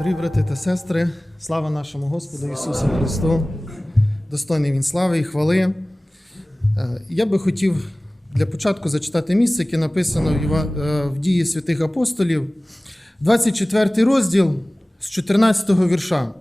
Дорогі брати та сестри, слава нашому Господу Ісусу Христу, достойний Він слави і хвали. Е, Я би хотів для початку зачитати місце, яке написано в е, дії святих апостолів, 24 розділ з 14 вірша.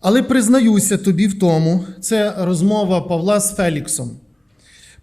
Але признаюся тобі в тому, це розмова Павла з Феліксом.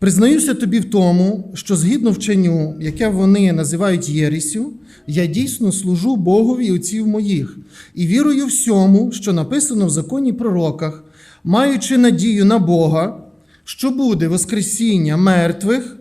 Признаюся тобі в тому, що згідно вченню, яке вони називають Єрісю, я дійсно служу Богові отців моїх, і вірую всьому, що написано в законі пророках, маючи надію на Бога, що буде Воскресіння мертвих,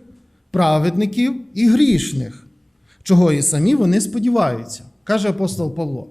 праведників і грішних, чого і самі вони сподіваються, каже апостол Павло.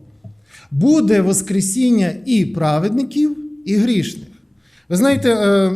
Буде Воскресіння і праведників, і грішних. Ви знаєте, е,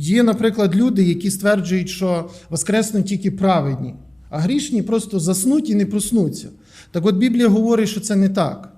є, наприклад, люди, які стверджують, що воскреснуть тільки праведні, а грішні просто заснуть і не проснуться. Так от Біблія говорить, що це не так.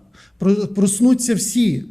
Проснуться всі.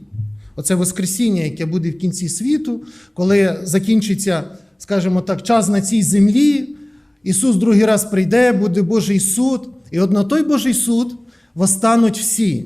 Оце Воскресіння, яке буде в кінці світу, коли закінчиться, скажімо так, час на цій землі, Ісус другий раз прийде, буде Божий суд, і от на той Божий суд восстануть всі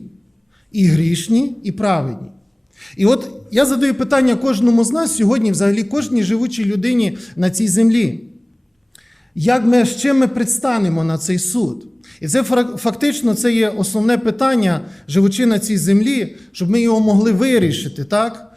і грішні, і праведні. І от я задаю питання кожному з нас сьогодні, взагалі кожній живучій людині на цій землі. Як ми, з чим ми предстанемо на цей суд? І це фактично це є основне питання, живучи на цій землі, щоб ми його могли вирішити, так?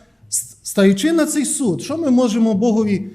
Стаючи на цей суд, що ми можемо Богові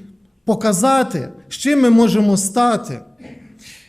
показати, з чим ми можемо стати?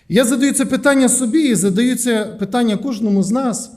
Я задаю це питання собі і задаю це питання кожному з нас.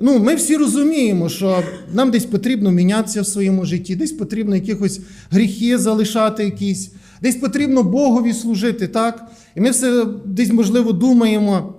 Ну, ми всі розуміємо, що нам десь потрібно мінятися в своєму житті, десь потрібно якихось гріхи залишати якісь, десь потрібно Богові служити, так? І ми все десь, можливо, думаємо,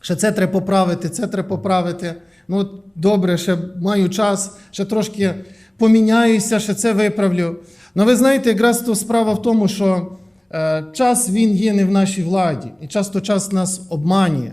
що це треба поправити, це треба поправити. Ну, добре, ще маю час, ще трошки поміняюся, ще це виправлю. Ну, ви знаєте, якраз то справа в тому, що е, час він є не в нашій владі, і часто час нас обманює.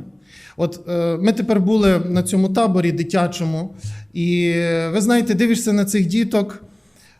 От е, ми тепер були на цьому таборі дитячому, і е, ви знаєте, дивишся на цих діток.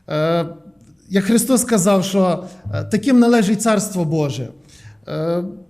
Е, як Христос сказав, що таким належить Царство Боже.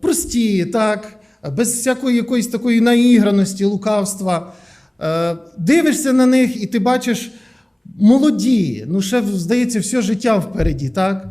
Прості, так, без всякої якоїсь такої наіграності, лукавства. Дивишся на них, і ти бачиш молоді, ну ще, здається, все життя впереді, так?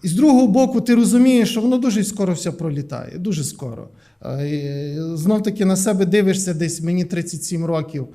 Е, і з другого боку, ти розумієш, що воно дуже скоро все пролітає, дуже скоро. Знов таки на себе дивишся десь мені 37 років.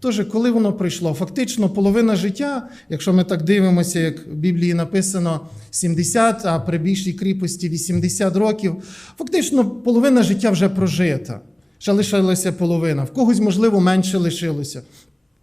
Тож, коли воно прийшло? Фактично, половина життя, якщо ми так дивимося, як в Біблії написано 70, а при більшій кріпості 80 років, фактично половина життя вже прожита. Ще лишилася половина. В когось, можливо, менше лишилося,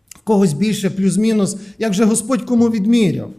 в когось більше, плюс-мінус, як же Господь кому відміряв.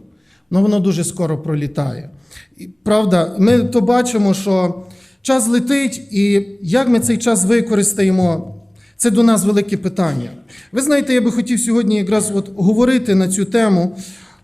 Ну, воно дуже скоро пролітає. І, правда, ми то бачимо, що час летить, і як ми цей час використаємо, це до нас велике питання. Ви знаєте, я би хотів сьогодні якраз от говорити на цю тему.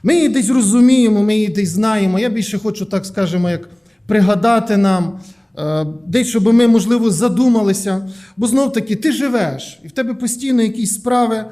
Ми її десь розуміємо, ми її десь знаємо. Я більше хочу, так скажемо, як пригадати нам, е, десь, щоб ми, можливо, задумалися. Бо знов таки ти живеш, і в тебе постійно якісь справи,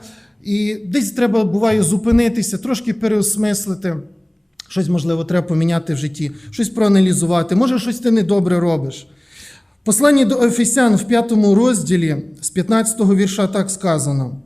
і десь треба буває зупинитися, трошки переосмислити. Щось, можливо, треба поміняти в житті, щось проаналізувати. Може, щось ти недобре робиш. В посланні до Ефесян в п'ятому розділі з 15-го вірша так сказано: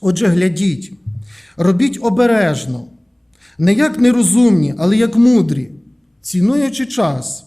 Отже, глядіть, робіть обережно, не як нерозумні, але як мудрі, цінуючи час,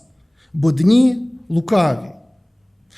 бо дні лукаві.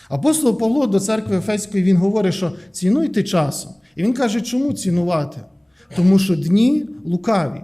Апостол Павло до церкви Ефеської він говорить, що цінуйте часом. І він каже, чому цінувати? Тому що дні лукаві.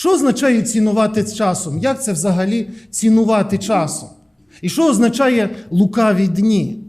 Що означає цінувати часом? Як це взагалі цінувати часом? І що означає лукаві дні?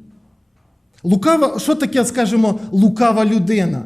Лукава, що таке, скажімо, лукава людина?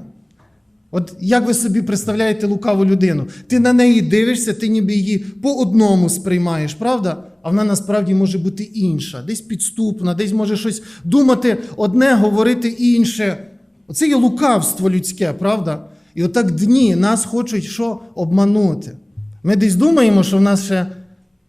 От як ви собі представляєте лукаву людину? Ти на неї дивишся, ти ніби її по одному сприймаєш, правда? А вона насправді може бути інша, десь підступна, десь може щось думати одне, говорити інше. Оце є лукавство людське, правда? І отак дні нас хочуть що обманути. Ми десь думаємо, що в нас ще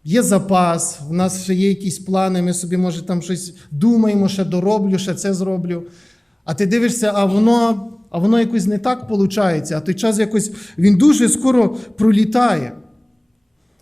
є запас, в нас ще є якісь плани, ми собі, може, там щось думаємо, ще дороблю, ще це зроблю. А ти дивишся, а воно, а воно якось не так виходить, а той час якось він дуже скоро пролітає.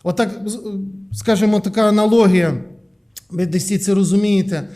Отак, скажімо, така аналогія, ви десь це розумієте.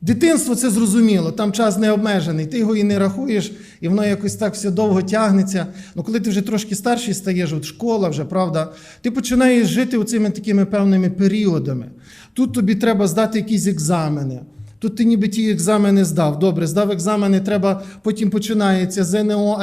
Дитинство це зрозуміло, там час не обмежений, ти його і не рахуєш, і воно якось так все довго тягнеться. Ну коли ти вже трошки старший стаєш, от школа вже, правда, ти починаєш жити оцими такими певними періодами. Тут тобі треба здати якісь екзамени. Тут ти ніби ті екзамени здав. Добре, здав екзамени, треба, потім починається ЗНО,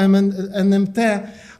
НМТ,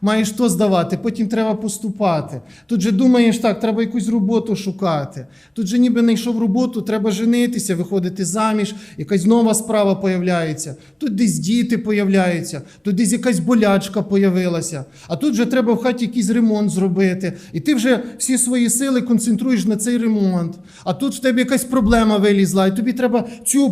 маєш то здавати, потім треба поступати. Тут же думаєш, так, треба якусь роботу шукати. Тут же ніби знайшов роботу, треба женитися, виходити заміж, якась нова справа появляється. Тут десь діти появляються, тут десь якась болячка появилася. А тут вже треба в хаті якийсь ремонт зробити. І ти вже всі свої сили концентруєш на цей ремонт. А тут в тебе якась проблема вилізла, і тобі треба цю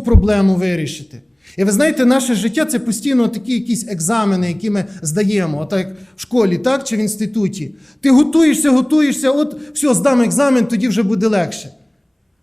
проблему вирішити. І ви знаєте, наше життя це постійно такі якісь екзамени, які ми здаємо, отак як в школі, так чи в інституті. Ти готуєшся, готуєшся, от все, здам екзамен, тоді вже буде легше.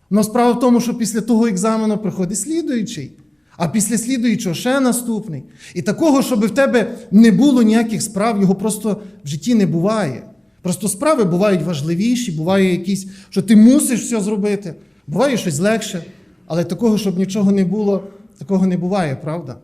Но справа в тому, що після того екзамену приходить слідуючий, а після слідуючого ще наступний. І такого, щоб в тебе не було ніяких справ, його просто в житті не буває. Просто справи бувають важливіші, буває якісь, що ти мусиш все зробити, буває щось легше, але такого, щоб нічого не було, такого не буває, правда?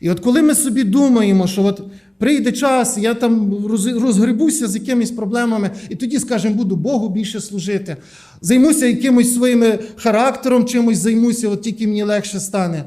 І от коли ми собі думаємо, що от прийде час, я там розгребуся з якимись проблемами, і тоді, скажімо, буду Богу більше служити, займуся якимось своїм характером, чимось займуся, от тільки мені легше стане.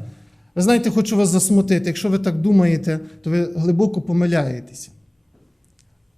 Ви знаєте, хочу вас засмутити. Якщо ви так думаєте, то ви глибоко помиляєтеся.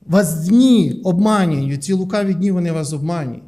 Вас дні обманюють, ці лукаві дні вони вас обманюють.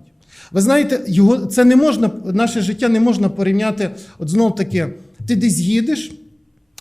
Ви знаєте, його, це не можна, наше життя не можна порівняти, от знов таки, ти десь їдеш,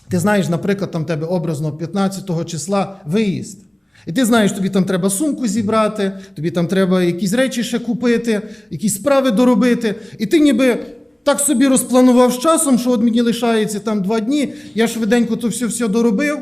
ти знаєш, наприклад, там тебе образно 15 числа виїзд. І ти знаєш, тобі там треба сумку зібрати, тобі там треба якісь речі ще купити, якісь справи доробити. І ти ніби так собі розпланував з часом, що от мені лишається там два дні, я швиденько то все, все доробив,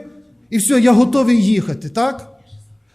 і все, я готовий їхати, так?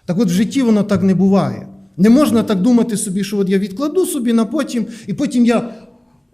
Так от в житті воно так не буває. Не можна так думати собі, що от я відкладу собі на потім, і потім я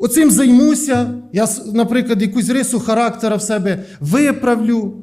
оцим займуся. Я, наприклад, якусь рису характера в себе виправлю,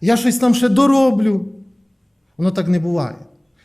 я щось там ще дороблю. Воно так не буває.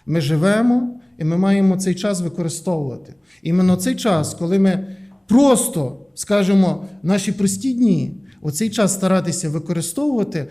Ми живемо і ми маємо цей час використовувати. Іменно цей час, коли ми просто скажімо, наші прості дні, оцей час старатися використовувати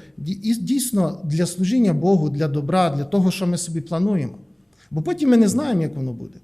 дійсно для служіння Богу, для добра, для того, що ми собі плануємо. Бо потім ми не знаємо, як воно буде.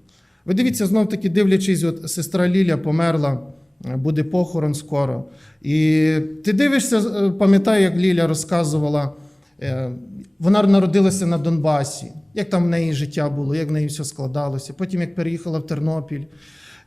Ви дивіться, знов таки дивлячись, от сестра Ліля померла, буде похорон скоро. І ти дивишся, е, пам'ятаю, як Ліля розказувала, е, вона народилася на Донбасі, як там в неї життя було, як в неї все складалося. Потім як переїхала в Тернопіль,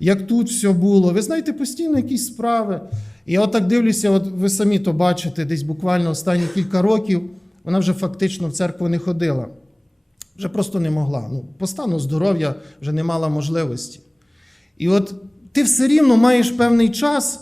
як тут все було. Ви знаєте, постійно якісь справи. І я отак дивлюся, от ви самі то бачите, десь буквально останні кілька років вона вже фактично в церкву не ходила. Вже просто не могла. Ну, по стану здоров'я вже не мала можливості. І от ти все рівно маєш певний час,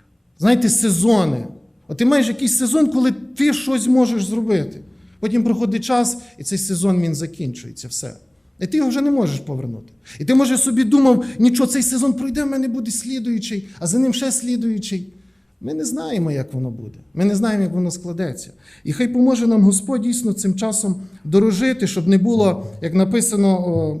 знаєте, сезони. От ти маєш якийсь сезон, коли ти щось можеш зробити. Потім проходить час, і цей сезон він закінчується. Все. І ти його вже не можеш повернути. І ти, може, собі думав, нічого, цей сезон пройде, в мене буде слідуючий, а за ним ще слідуючий. Ми не знаємо, як воно буде. Ми не знаємо, як воно складеться. І хай поможе нам Господь дійсно цим часом дорожити, щоб не було, як написано,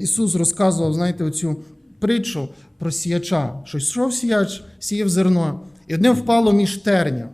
Ісус розказував, знаєте, оцю притчу про сіяча. Що йшов сіяч, сіяв зерно, і одне впало між терня.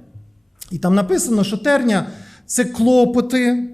І там написано, що терня це клопоти,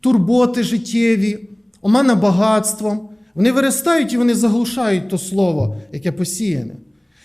турботи життєві, омана багатством. Вони виростають і вони заглушають то слово, яке посіяне.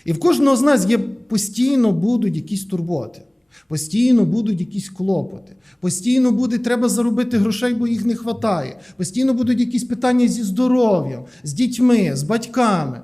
І в кожного з нас є постійно будуть якісь турботи, постійно будуть якісь клопоти, постійно буде треба заробити грошей, бо їх не вистачає. Постійно будуть якісь питання зі здоров'ям, з дітьми, з батьками.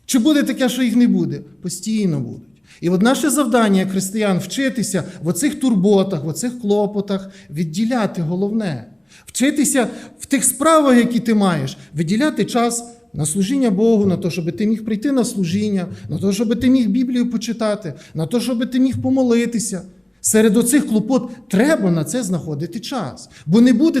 Чи буде таке, що їх не буде? Постійно будуть. І от наше завдання, як християн, вчитися в оцих турботах, в оцих клопотах, відділяти головне. Вчитися в тих справах, які ти маєш, виділяти час на служіння Богу, на те, щоб ти міг прийти на служіння, на те, щоб ти міг Біблію почитати, на те, щоб ти міг помолитися. Серед оцих клопот треба на це знаходити час. Бо не буде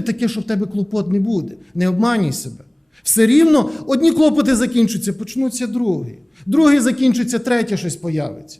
таке, що в тебе клопот не буде. Не обманюй себе. Все рівно одні клопоти закінчуються, почнуться другі. Другі закінчуються, третє щось появиться.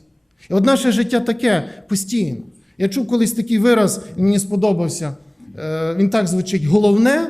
І от наше життя таке постійно. Я чув колись такий вираз, мені сподобався. Е, Він так звучить: головне,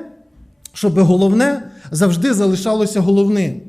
щоб головне завжди залишалося головним.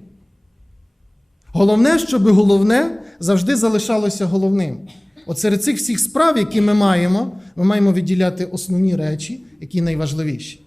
Головне, щоб головне завжди залишалося головним. От серед цих всіх справ, які ми маємо, ми маємо відділяти основні речі, які найважливіші.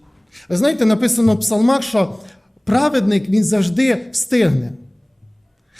Ви знаєте, написано в псалмах, що праведник він завжди встигне.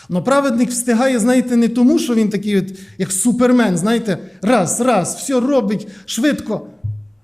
Но праведник встигає, знаєте, не тому, що він такий, от, як супермен, знаєте, раз, раз, все робить швидко.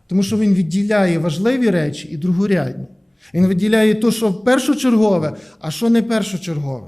Тому що він відділяє важливі речі і другорядні. Він виділяє те, що першочергове, а що не першочергове.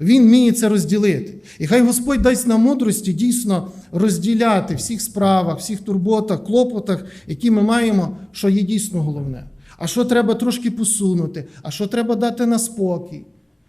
Він вміє це розділити. І хай Господь дасть нам мудрості дійсно розділяти всіх справах, всіх турботах, клопотах, які ми маємо, що є дійсно головне. А що треба трошки посунути, а що треба дати на спокій,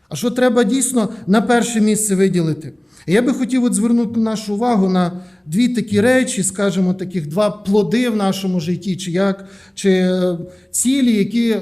а що треба дійсно на перше місце виділити. І Я би хотів от звернути нашу увагу на дві такі речі, скажімо, таких два плоди в нашому житті, чи як, чи е, цілі, які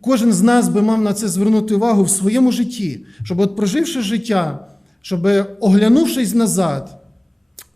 кожен з нас би мав на це звернути увагу в своєму житті, щоб, от проживши життя, щоб оглянувшись назад,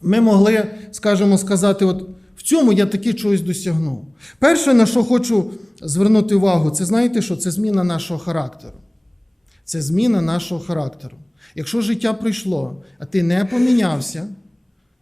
ми могли, скажімо, сказати, от в цьому я таки чогось досягнув. Перше, на що хочу звернути увагу, це знаєте, що це зміна нашого характеру. Це зміна нашого характеру. Якщо життя прийшло, а ти не помінявся,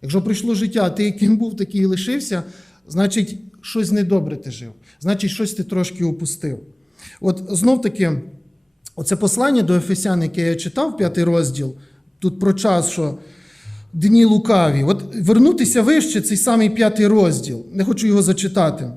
якщо прийшло життя, а ти яким був, такий і лишився, значить, щось недобре ти жив, значить, щось ти трошки упустив. От знов таки, оце послання до Ефесян, яке я читав, п'ятий розділ, тут про час, що дні лукаві. От вернутися вище, цей самий п'ятий розділ. Не хочу його зачитати.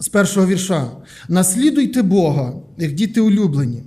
З першого вірша. Наслідуйте Бога, як діти улюблені,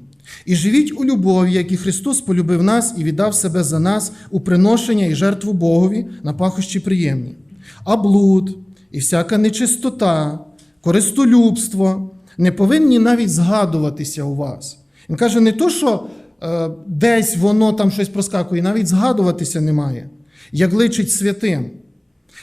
і живіть у любові, як і Христос полюбив нас і віддав себе за нас у приношення і жертву Богові на пахощі приємні. А блуд і всяка нечистота, користолюбство не повинні навіть згадуватися у вас. Він каже, не то, що е, десь воно там щось проскакує, навіть згадуватися немає, як личить святим.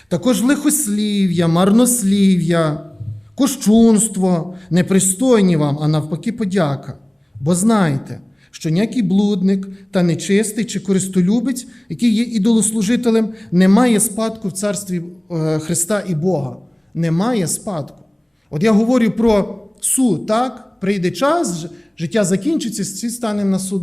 Також лихослів'я, марнослів'я, кощунство, непристойні вам, а навпаки, подяка. Бо знайте, що ніякий блудник та нечистий чи користолюбець, який є ідолослужителем, не має спадку в царстві е, Христа і Бога. Немає спадку. От я говорю про суд, так? Прийде час, життя закінчиться, всі станемо на суд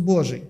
Божий.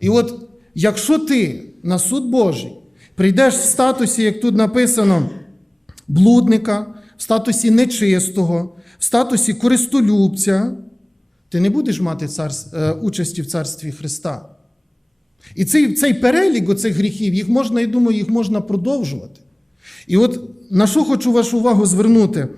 І от якщо ти на суд Божий прийдеш в статусі, як тут написано, блудника, в статусі нечистого, в статусі користолюбця, ти не будеш мати царс... е, участі в царстві Христа. І цей, цей перелік оцих гріхів, їх можна, я думаю, їх можна продовжувати. І от на що хочу вашу увагу звернути.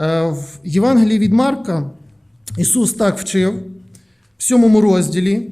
Е, В Євангелії від Марка Ісус так вчив в сьомому розділі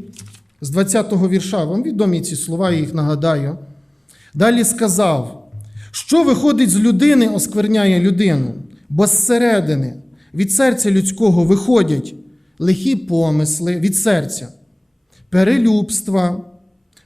з 20-го вірша. Вам відомі ці слова, я їх нагадаю. Далі сказав, що виходить з людини, оскверняє людину, бо зсередини, від серця людського виходять лихі помисли від серця, перелюбства,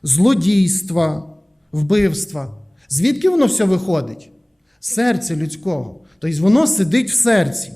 злодійства, вбивства. Звідки воно все виходить? З серця людського. Тобто воно сидить в серці.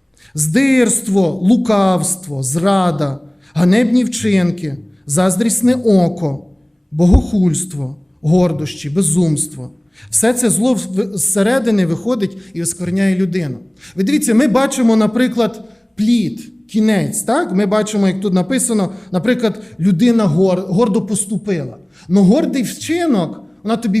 Здирство, лукавство, зрада, ганебні вчинки, заздрісне око, богохульство, гордощі, безумство. Все це зло зсередини виходить і оскверняє людину. Ви дивіться, ми бачимо, наприклад, плід, кінець. Так? Ми бачимо, як тут написано, наприклад, людина гордо поступила. Но гордий вчинок, вона тобі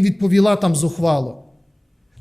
відповіла там зухвало.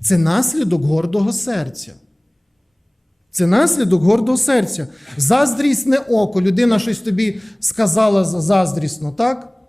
Це наслідок гордого серця. Це наслідок гордого серця. Заздрісне око. Людина щось тобі сказала заздрісно, так?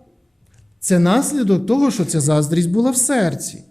Це наслідок того, що ця заздрість була в серці.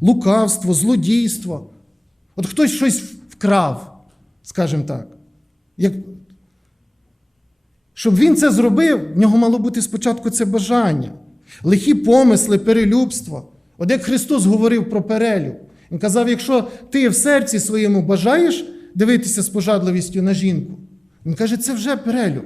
Лукавство, злодійство. От хтось щось вкрав, скажімо так. Як... Щоб він це зробив, в нього мало бути спочатку це бажання. Лихі помисли, перелюбство. От як Христос говорив про перелюб. Він казав: якщо ти в серці своєму бажаєш дивитися з пожадливістю на жінку, він каже, це вже перелюб.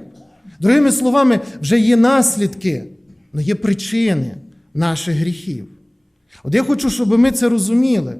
Другими словами, вже є наслідки, але є причини наших гріхів. От я хочу, щоб ми це розуміли.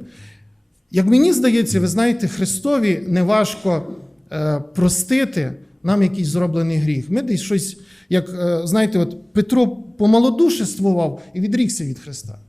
Як мені здається, ви знаєте, Христові неважко е, простити нам якийсь зроблений гріх. Ми десь щось, як е, знаєте, от Петро помалодушествував і відрікся від Христа.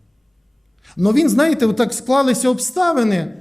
Но він, знаєте, отак склалися обставини,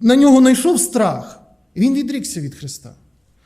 на нього знайшов страх, і він відрікся від Христа.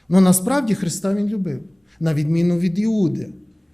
Ну насправді Христа він любив, на відміну від Іуди,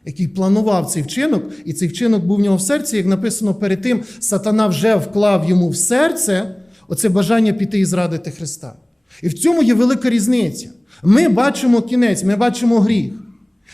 який планував цей вчинок, і цей вчинок був в нього в серці, як написано перед тим, сатана вже вклав йому в серце оце бажання піти і зрадити Христа. І в цьому є велика різниця. Ми бачимо кінець, ми бачимо гріх.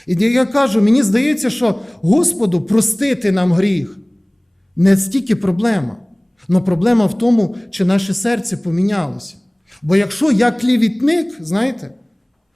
І я кажу, мені здається, що Господу простити нам гріх не стільки проблема, але проблема в тому, чи наше серце помінялося. Бо якщо я клівітник, знаєте,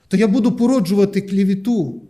то я буду породжувати клівіту.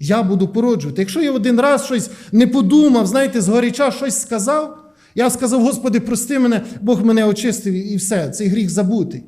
Я буду породжувати. Якщо я один раз щось не подумав, знаєте, згоряча щось сказав, я сказав, Господи, прости мене, Бог мене очистив і все, цей гріх забутий.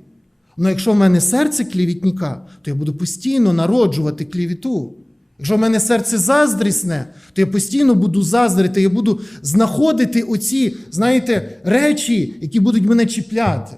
Але якщо в мене серце клівітника, то я буду постійно народжувати клівіту. Якщо в мене серце заздрісне, то я постійно буду заздрити, я буду знаходити оці, знаєте, речі, які будуть мене чіпляти.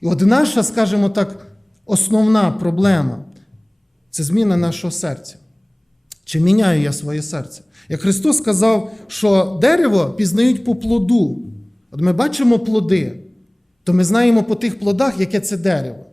І от наша, скажімо так, основна проблема це зміна нашого серця. Чи міняю я своє серце? Як Христос сказав, що дерево пізнають по плоду. От ми бачимо плоди, то ми знаємо по тих плодах, яке це дерево.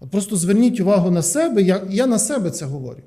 От просто зверніть увагу на себе, я, я на себе це говорю.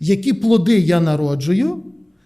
Які плоди я народжую,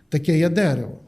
таке я дерево.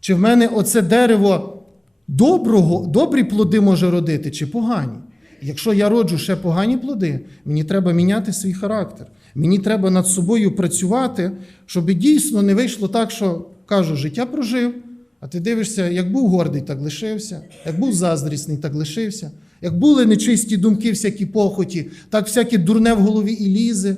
Чи в мене оце дерево доброго, добрі плоди може родити, чи погані? Якщо я роджу ще погані плоди, мені треба міняти свій характер. Мені треба над собою працювати, щоб дійсно не вийшло так, що кажу, життя прожив, а ти дивишся, як був гордий, так лишився, як був заздрісний, так лишився. Як були нечисті думки, всякі похоті, так всяке дурне в голові і лізе,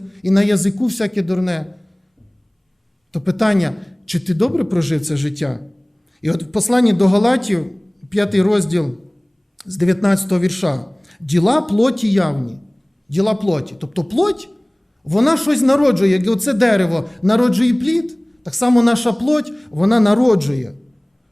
і на язику всяке дурне. То питання, чи ти добре прожив це життя? І от в посланні до Галатів, п'ятий розділ з 19 вірша, діла плоті явні. Діла плоті. Тобто плоть, вона щось народжує. Як оце дерево народжує плід, так само наша плоть, вона народжує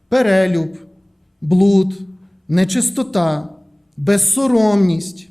перелюб, блуд, нечистота, безсоромність,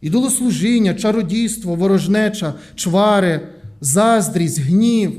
ідолослужіння, чародійство, ворожнеча, чвари, заздрість, гнів.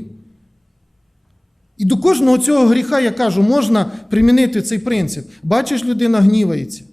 І до кожного цього гріха, я кажу, можна примінити цей принцип. Бачиш, людина гнівається.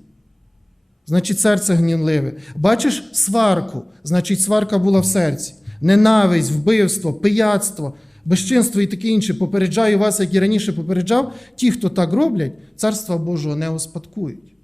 Значить, серце гнівливе. Бачиш сварку, значить, сварка була в серці. Ненависть, вбивство, пияцтво, безчинство і таке інше. Попереджаю вас, як і раніше попереджав, ті, хто так роблять, царства Божого не успадкують.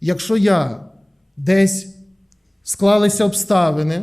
Якщо я десь склалися обставини,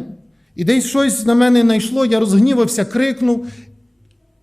і десь щось на мене знайшло, я розгнівався, крикнув,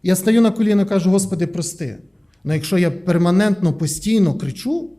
я стаю на коліно і кажу, Господи, прости. Але якщо я перманентно постійно кричу,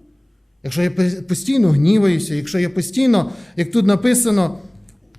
якщо я постійно гніваюся, якщо я постійно, як тут написано,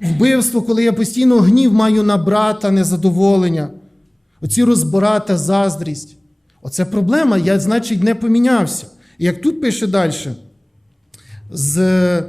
вбивство, коли я постійно гнів маю на брата, незадоволення, оці розбората, заздрість, оце проблема, я, значить, не помінявся. І як тут пише далі, з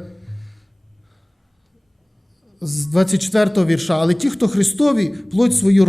з 24 го вірша, але ті, хто Христові плоть свою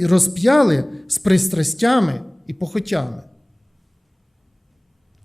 розп'яли з пристрастями і похотями.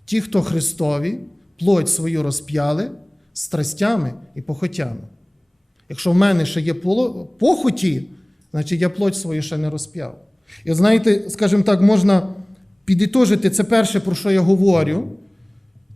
Ті, хто Христові плоть свою розп'яли з страстями і похотями. Якщо в мене ще є похоті, значить я плоть свою ще не розп'яв. І знаєте, скажімо так, можна підітожити це перше, про що я говорю.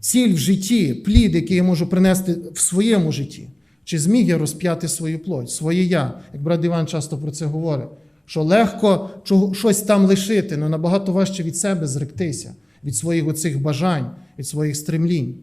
Ціль в житті, плід, який я можу принести в своєму житті. Чи зміг я розп'яти свою плоть, своє я, як брат Іван часто про це говорить, що легко щось там лишити, але набагато важче від себе зректися, від своїх оцих бажань, від своїх стремлінь.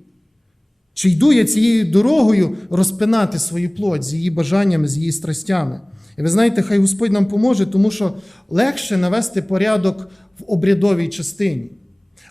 Чи йду я цією дорогою розпинати свою плоть з її бажаннями, з її страстями? І ви знаєте, хай Господь нам поможе, тому що легше навести порядок в обрядовій частині.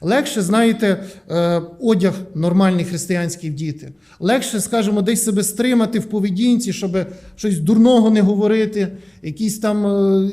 Легше, знаєте, е, одяг нормальний християнський діти. Легше, скажімо, десь себе стримати в поведінці, щоб щось дурного не говорити, якісь там, е,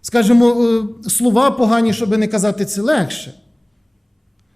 скажімо, е, слова погані, щоб не казати, це легше.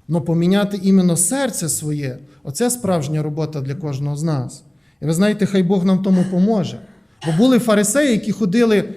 Но поміняти іменно серце своє оце справжня робота для кожного з нас. І ви знаєте, хай Бог нам тому поможе. Бо були фарисеї, які ходили,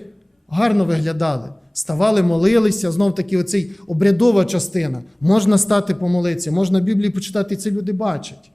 гарно виглядали. Ставали, молилися, знов таки оцей обрядова частина. Можна стати помолитися, можна Біблію почитати, і це люди бачать.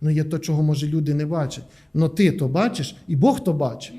Ну є то, чого, може, люди не бачать. Но ти то бачиш, і Бог то бачить.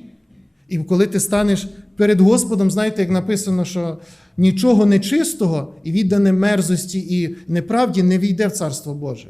І коли ти станеш перед Господом, знаєте, як написано, що нічого нечистого і віддане мерзості і неправді не війде в Царство Боже.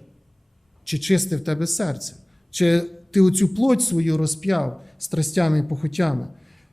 Чи чисте в тебе серце? Чи ти оцю плоть свою розп'яв страстями і похотями?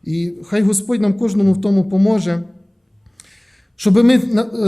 І хай Господь нам кожному в тому поможе. Щоб ми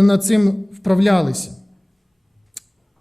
над цим вправлялися.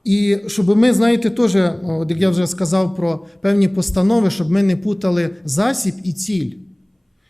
І щоб ми, знаєте, теж, як я вже сказав про певні постанови, щоб ми не путали засіб і ціль.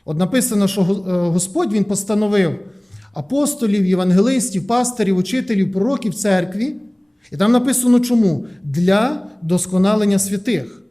От написано, що е, Господь Він постановив апостолів, євангелистів, пастирів, учителів, пророків церкві. І там написано чому? Для досконалення святих.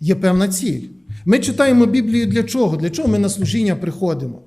Є певна ціль. Ми читаємо Біблію для чого? Для чого ми на служіння приходимо?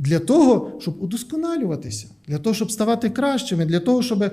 Для того, щоб удосконалюватися, для того, щоб ставати кращими, для того, щоб,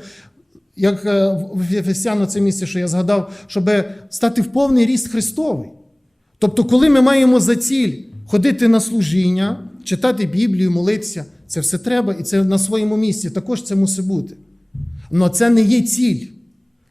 як е, в Ефесяну це місце, що я згадав, щоб стати в повний ріст Христовий. Тобто, коли ми маємо за ціль ходити на служіння, читати Біблію, молитися, це все треба, і це на своєму місці також це мусить бути. Але це не є ціль.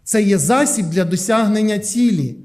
Це є засіб для досягнення цілі.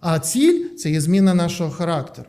А ціль це є зміна нашого характеру.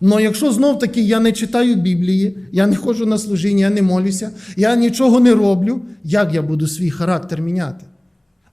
Ну якщо знов таки я не читаю Біблії, я не ходжу на служіння, я не молюся, я нічого не роблю, як я буду свій характер міняти?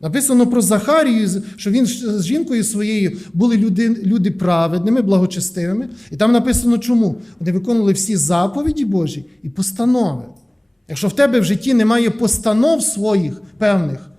Написано про Захарію, що він з жінкою своєю були люди, люди праведними, благочестивими. І там написано чому? Вони виконували всі заповіді Божі і постанови. Якщо в тебе в житті немає постанов своїх певних,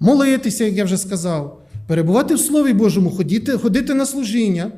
молитися, як я вже сказав, перебувати в Слові Божому, ходити, ходити на служіння,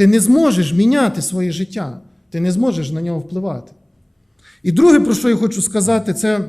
ти не зможеш міняти своє життя, ти не зможеш на нього впливати. І друге, про що я хочу сказати, це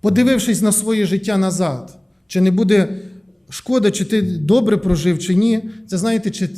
подивившись на своє життя назад, чи не буде шкода, чи ти добре прожив, чи ні, це знаєте, чи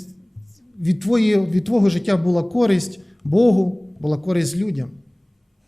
від, твої, від твого життя була користь Богу, була користь людям.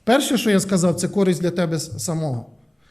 Перше, що я сказав, це користь для тебе самого.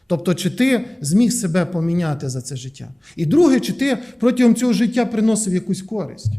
Тобто, чи ти зміг себе поміняти за це життя. І друге, чи ти протягом цього життя приносив якусь користь.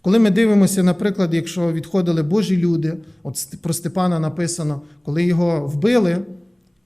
Коли ми дивимося, наприклад, якщо відходили Божі люди, от про Степана написано, коли його вбили,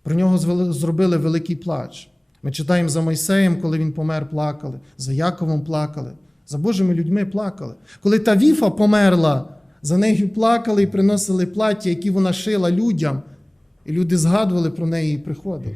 про нього зробили великий плач. Ми читаємо за Мойсеєм, коли він помер, плакали, за Яковом плакали, за Божими людьми плакали. Коли та віфа померла, за нею плакали і приносили плаття, які вона шила людям, і люди згадували про неї і приходили.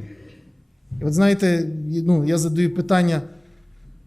І от знаєте, ну, я задаю питання: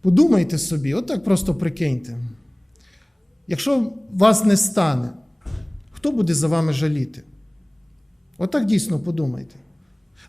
подумайте собі, отак просто прикиньте. Якщо вас не стане, хто буде за вами жаліти? Отак дійсно подумайте.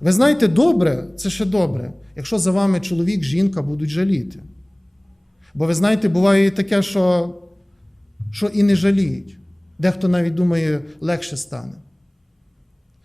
Ви знаєте, добре, це ще добре, якщо за вами чоловік, жінка будуть жаліти. Бо ви знаєте, буває і таке, що, що і не жаліють. Дехто навіть думає, легше стане.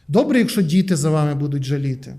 Добре, якщо діти за вами будуть жаліти.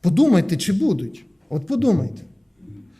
Подумайте, чи будуть. От подумайте.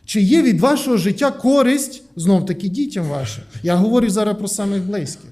Чи є від вашого життя користь знов таки дітям вашим? Я говорю зараз про самих близьких.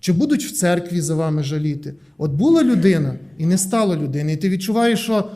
Чи будуть в церкві за вами жаліти? От була людина і не стало людини, і ти відчуваєш, що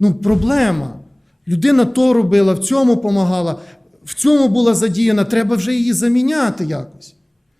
ну, проблема. Людина то робила, в цьому помагала, в цьому була задіяна, треба вже її заміняти якось.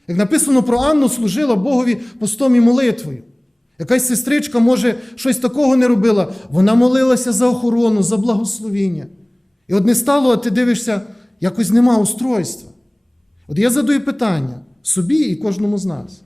Як написано про Анну, служила Богові постом і молитвою. Якась сестричка, може, щось такого не робила. Вона молилася за охорону, за благословіння. І от не стало, а ти дивишся, якось нема устройства. От я задаю питання собі і кожному з нас.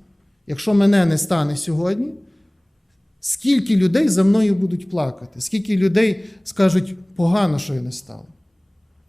Якщо мене не стане сьогодні, скільки людей за мною будуть плакати? Скільки людей скажуть погано, що я не стало?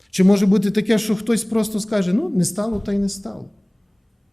Чи може бути таке, що хтось просто скаже, ну, не стало, та й не стало.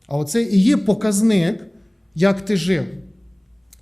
А оце і є показник, як ти жив.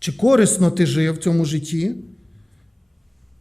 Чи корисно ти жив в цьому житті,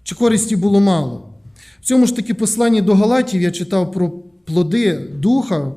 чи користі було мало. В цьому ж таки посланні до Галатів я читав про плоди духа,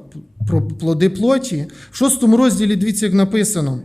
про плоди плоті. В шостому розділі дивіться, як написано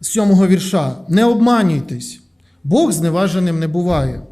з сьомого вірша: Не обманюйтесь, Бог зневаженим не буває.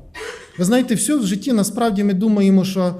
Ви знаєте, все в житті насправді ми думаємо, що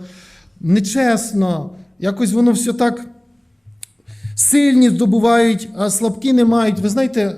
нечесно, якось воно все так сильні здобувають, а слабкі не мають. Ви знаєте,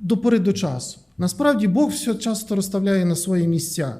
до пори до часу. Насправді Бог все часто розставляє на свої місця.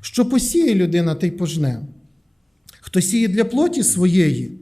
Що посіє людина, те й пожне. Хто сіє для плоті своєї,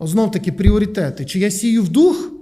знов таки пріоритети. Чи я сію в дух,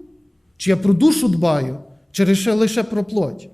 чи я про душу дбаю, чи лише, лише про плоть.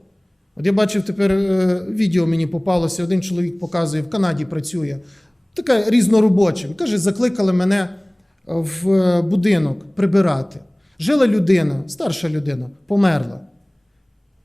От я бачив тепер е, відео мені попалося, один чоловік показує, в Канаді працює, таке різноробоче. Він Каже, закликали мене в е, будинок прибирати. Жила людина, старша людина, померла.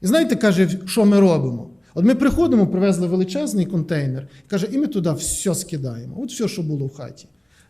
І знаєте, каже, що ми робимо? От ми приходимо, привезли величезний контейнер, каже, і ми туди все скидаємо. От все, що було в хаті.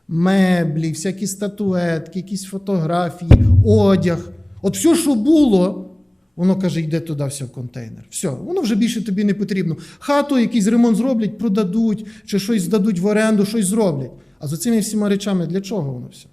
Меблі, всякі статуетки, якісь фотографії, одяг. От все, що було, воно каже, йде туди все в контейнер. Все, воно вже більше тобі не потрібно. Хату, якийсь ремонт зроблять, продадуть, чи щось здадуть в оренду, щось зроблять. А з цими всіма речами для чого воно все?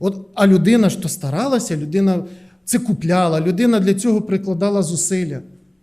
От, а людина ж то старалася, людина це купляла, людина для цього прикладала зусилля,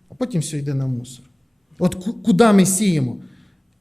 а потім все йде на мусор. От куди ми сіємо?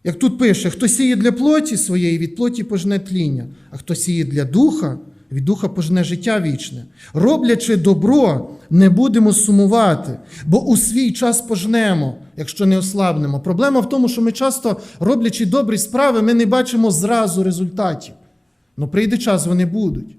Як тут пише, хто сіє для плоті своєї, від плоті пожне тління, а хто сіє для духа, від духа пожне життя вічне. Роблячи добро, не будемо сумувати, бо у свій час пожнемо, якщо не ослабнемо. Проблема в тому, що ми часто, роблячи добрі справи, ми не бачимо зразу результатів. Ну прийде час, вони будуть.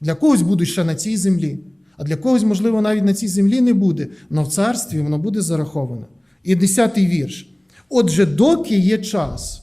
Для когось будуть ще на цій землі, а для когось, можливо, навіть на цій землі не буде, але в царстві воно буде зараховане. І десятий вірш. Отже, доки є час,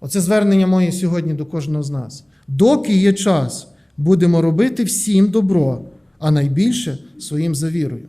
оце звернення моє сьогодні до кожного з нас. Доки є час, будемо робити всім добро, а найбільше своїм за вірою.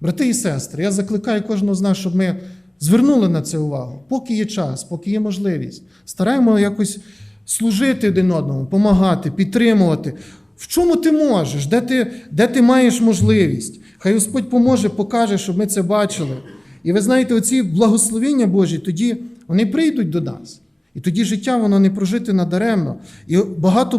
Брати і сестри, я закликаю кожного з нас, щоб ми звернули на це увагу. Поки є час, поки є можливість, стараємо якось служити один одному, допомагати, підтримувати. В чому ти можеш, де ти, де ти маєш можливість? Хай Господь поможе, покаже, щоб ми це бачили. І ви знаєте, оці благословення Божі, тоді вони прийдуть до нас. І тоді життя воно не прожити надаремно. І багато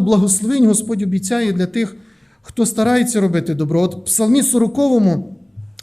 благословень Господь обіцяє для тих, хто старається робити добро. От в Псалмі 40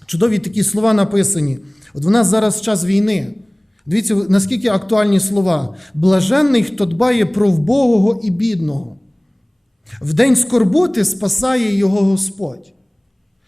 чудові такі слова написані. От в нас зараз час війни. Дивіться, наскільки актуальні слова. Блаженний, хто дбає про вбогого і бідного. В день скорботи спасає його Господь.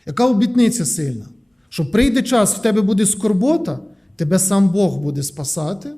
Яка обітниця сильна? Що прийде час, в тебе буде скорбота, тебе сам Бог буде спасати,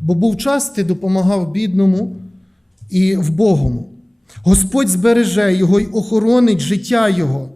бо був час, ти допомагав бідному і вбогому. Господь збереже його й охоронить життя його.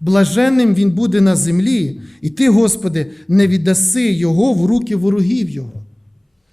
Блаженним він буде на землі, і ти, Господи, не віддаси його в руки ворогів його.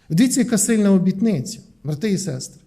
Дивіться, яка сильна обітниця, брати і сестри.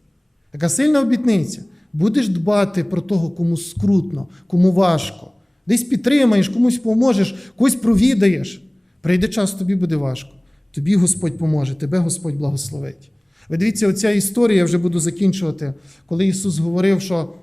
Яка сильна обітниця. Будеш дбати про того, кому скрутно, кому важко. Десь підтримаєш, комусь поможеш, когось провідаєш. Прийде час, тобі буде важко. Тобі Господь поможе, тебе Господь благословить. Ви дивіться, оця історія, я вже буду закінчувати, коли Ісус говорив, що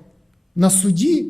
на суді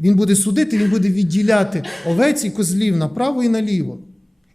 Він буде судити, Він буде відділяти овець і козлів направо і наліво.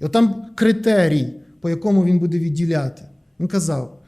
І от там критерій, по якому він буде відділяти. Він казав: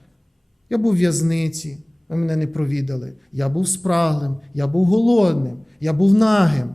я був в'язниці, ви мене не провідали. Я був спраглим, я був голодним, я був нагим.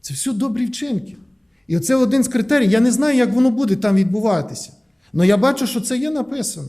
Це все добрі вчинки. І оце один з критерій. Я не знаю, як воно буде там відбуватися. Але я бачу, що це є написано.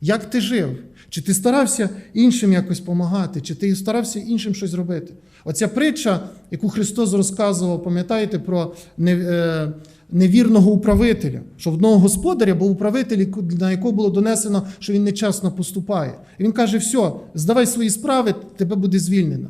Як ти жив? Чи ти старався іншим якось допомагати, чи ти старався іншим щось робити? Оця притча, яку Христос розказував, пам'ятаєте про не- е, невірного управителя, що одного господаря був управитель, на якого було донесено, що він нечесно поступає. І він каже: все, здавай свої справи, тебе буде звільнено.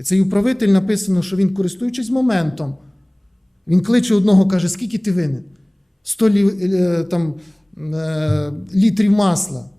І цей управитель написано, що він, користуючись моментом, він кличе одного, каже, скільки ти винен? 100 лі, е, там, е, літрів масла.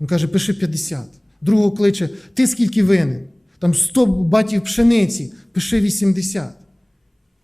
Він каже, пиши 50. Другого кличе, ти скільки винен? Там 100 батів пшениці, пиши 80.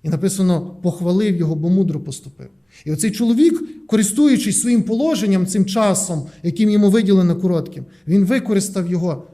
І написано, похвалив його, бо мудро поступив. І оцей чоловік, користуючись своїм положенням, цим часом, яким йому виділено коротким, він використав його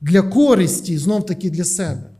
для користі, знов таки для себе.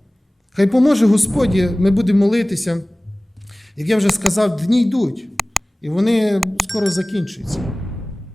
Хай поможе Господі, ми будемо молитися. Як я вже сказав, дні йдуть, і вони скоро закінчуються.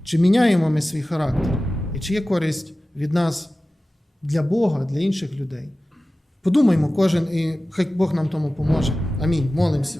Чи міняємо ми свій характер? І чи є користь від нас для Бога, для інших людей? Подумаймо кожен, і хай Бог нам тому поможе. Амінь. Молимося.